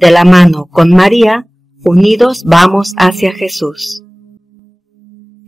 De la mano con María, unidos vamos hacia Jesús.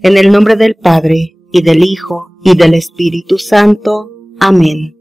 En el nombre del Padre, y del Hijo, y del Espíritu Santo. Amén.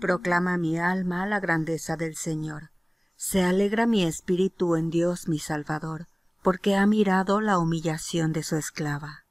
Proclama mi alma la grandeza del Señor. Se alegra mi espíritu en Dios mi Salvador, porque ha mirado la humillación de su esclava.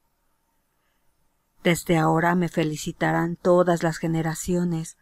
Desde ahora me felicitarán todas las generaciones,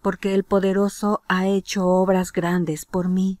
porque el poderoso ha hecho obras grandes por mí.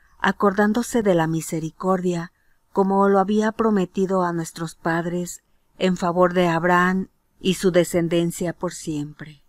acordándose de la misericordia, como lo había prometido a nuestros padres, en favor de Abraham y su descendencia por siempre.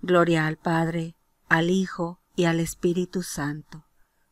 Gloria al Padre, al Hijo y al Espíritu Santo,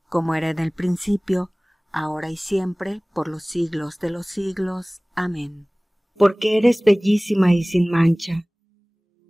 como era en el principio, ahora y siempre, por los siglos de los siglos. Amén. Porque eres bellísima y sin mancha,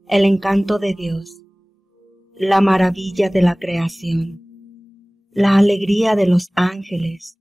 el encanto de Dios, la maravilla de la creación, la alegría de los ángeles,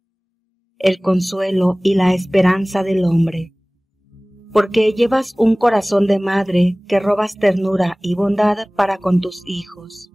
el consuelo y la esperanza del hombre porque llevas un corazón de madre que robas ternura y bondad para con tus hijos.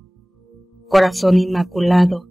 Corazón inmaculado,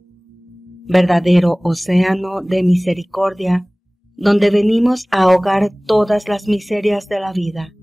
verdadero océano de misericordia, donde venimos a ahogar todas las miserias de la vida,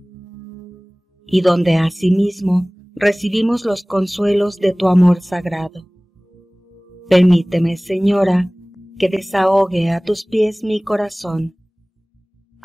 y donde asimismo recibimos los consuelos de tu amor sagrado. Permíteme, Señora, que desahogue a tus pies mi corazón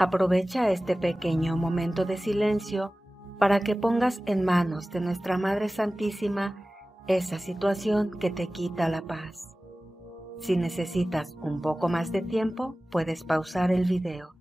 Aprovecha este pequeño momento de silencio para que pongas en manos de nuestra Madre Santísima esa situación que te quita la paz. Si necesitas un poco más de tiempo, puedes pausar el video.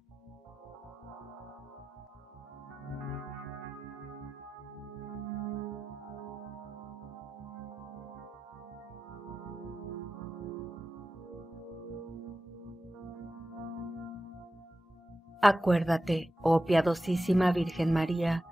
Acuérdate, oh piadosísima Virgen María,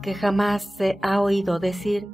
que jamás se ha oído decir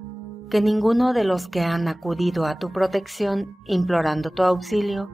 que ninguno de los que han acudido a tu protección implorando tu auxilio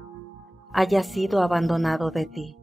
haya sido abandonado de ti.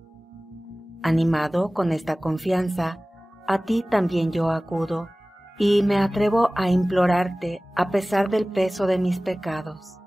Animado con esta confianza, a ti también yo acudo y me atrevo a implorarte a pesar del peso de mis pecados.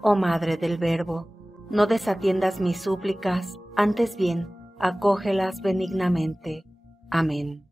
Oh Madre del Verbo, no desatiendas mis súplicas, antes bien, acógelas benignamente. Amén.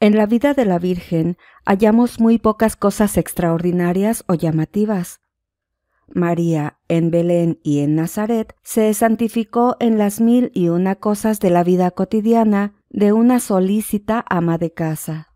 En la vida de la Virgen hallamos muy pocas cosas extraordinarias o llamativas. María, en Belén y en Nazaret, se santificó en las mil y una cosas de la vida cotidiana de una solícita ama de casa.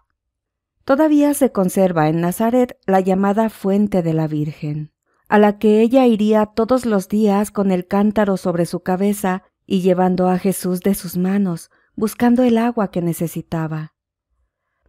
Todavía se conserva en Nazaret la llamada fuente de la Virgen a la que ella iría todos los días con el cántaro sobre su cabeza y llevando a Jesús de sus manos, buscando el agua que necesitaba.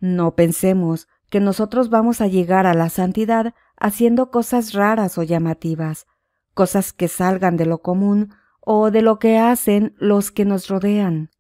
No pensemos que nosotros vamos a llegar a la santidad haciendo cosas raras o llamativas, cosas que salgan de lo común o de lo que hacen los que nos rodean.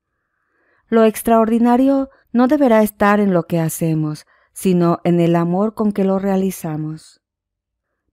Lo extraordinario no deberá estar en lo que hacemos, sino en el amor con que lo realizamos.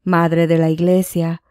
Madre de la Iglesia,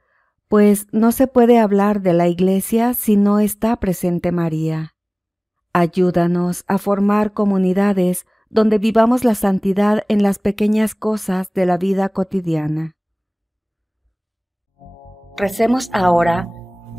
pues no se puede hablar de la Iglesia si no está presente María. Ayúdanos a formar comunidades donde vivamos la santidad en las pequeñas cosas de la vida cotidiana. Recemos ahora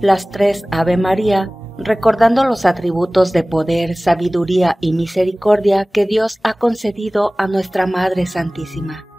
las tres Ave María, recordando los atributos de poder, sabiduría y misericordia que Dios ha concedido a nuestra Madre Santísima.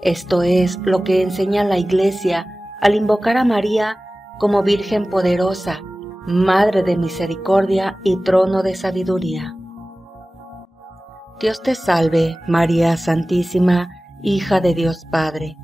Esto es lo que enseña la Iglesia al invocar a María como Virgen poderosa, Madre de misericordia y trono de sabiduría. Dios te salve, María Santísima, hija de Dios Padre.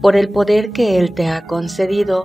Por el poder que Él te ha concedido,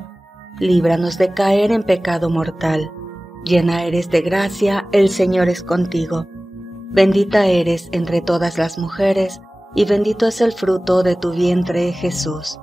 líbranos de caer en pecado mortal. Llena eres de gracia, el Señor es contigo. Bendita eres entre todas las mujeres, y bendito es el fruto de tu vientre, Jesús.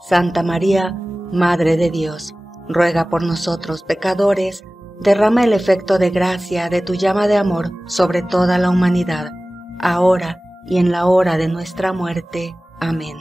Santa María, Madre de Dios, ruega por nosotros pecadores, derrama el efecto de gracia de tu llama de amor sobre toda la humanidad, ahora y en la hora de nuestra muerte. Amén.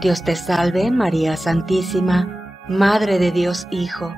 Dios te salve, María Santísima, Madre de Dios Hijo.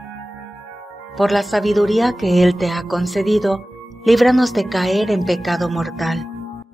Por la sabiduría que Él te ha concedido, líbranos de caer en pecado mortal.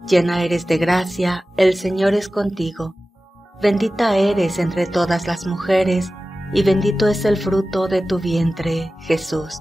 Llena eres de gracia, el Señor es contigo. Bendita eres entre todas las mujeres, y bendito es el fruto de tu vientre, Jesús.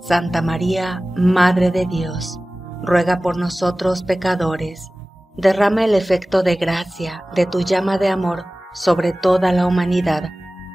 Santa María, Madre de Dios, ruega por nosotros pecadores, derrama el efecto de gracia de tu llama de amor sobre toda la humanidad,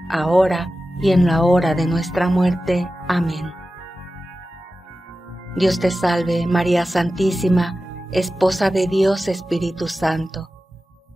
ahora y en la hora de nuestra muerte. Amén. Dios te salve, María Santísima, Esposa de Dios Espíritu Santo.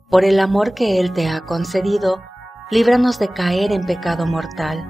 Por el amor que Él te ha concedido, líbranos de caer en pecado mortal.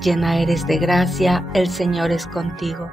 Llena eres de gracia, el Señor es contigo.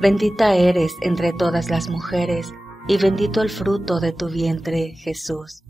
Bendita eres entre todas las mujeres, y bendito el fruto de tu vientre, Jesús.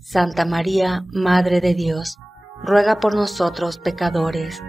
Santa María, Madre de Dios, ruega por nosotros pecadores,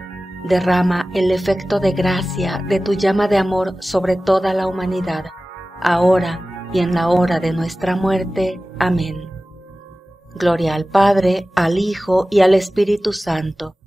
derrama el efecto de gracia de tu llama de amor sobre toda la humanidad, ahora y en la hora de nuestra muerte. Amén. Gloria al Padre, al Hijo y al Espíritu Santo,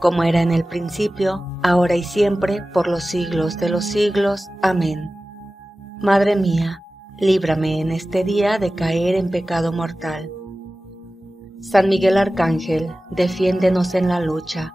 como era en el principio, ahora y siempre, por los siglos de los siglos. Amén. Madre mía, líbrame en este día de caer en pecado mortal. San Miguel Arcángel, defiéndenos en la lucha.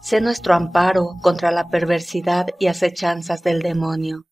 Sé nuestro amparo contra la perversidad y acechanzas del demonio.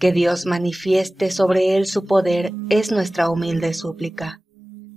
Que Dios manifieste sobre él su poder es nuestra humilde súplica.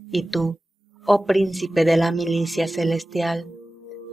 Y tú, oh príncipe de la milicia celestial,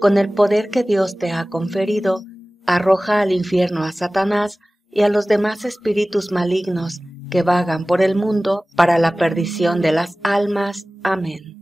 con el poder que Dios te ha conferido, arroja al infierno a Satanás y a los demás espíritus malignos que vagan por el mundo para la perdición de las almas. Amén.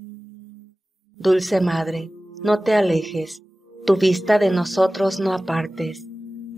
Dulce Madre, no te alejes, tu vista de nosotros no apartes.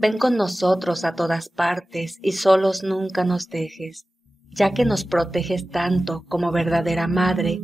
Ven con nosotros a todas partes y solos nunca nos dejes, ya que nos proteges tanto como verdadera Madre.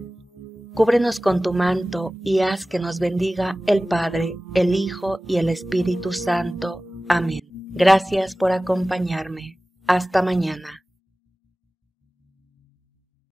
Cúbrenos con tu manto y haz que nos bendiga el Padre, el Hijo y el Espíritu Santo. Amén. Gracias por acompañarme. Hasta mañana.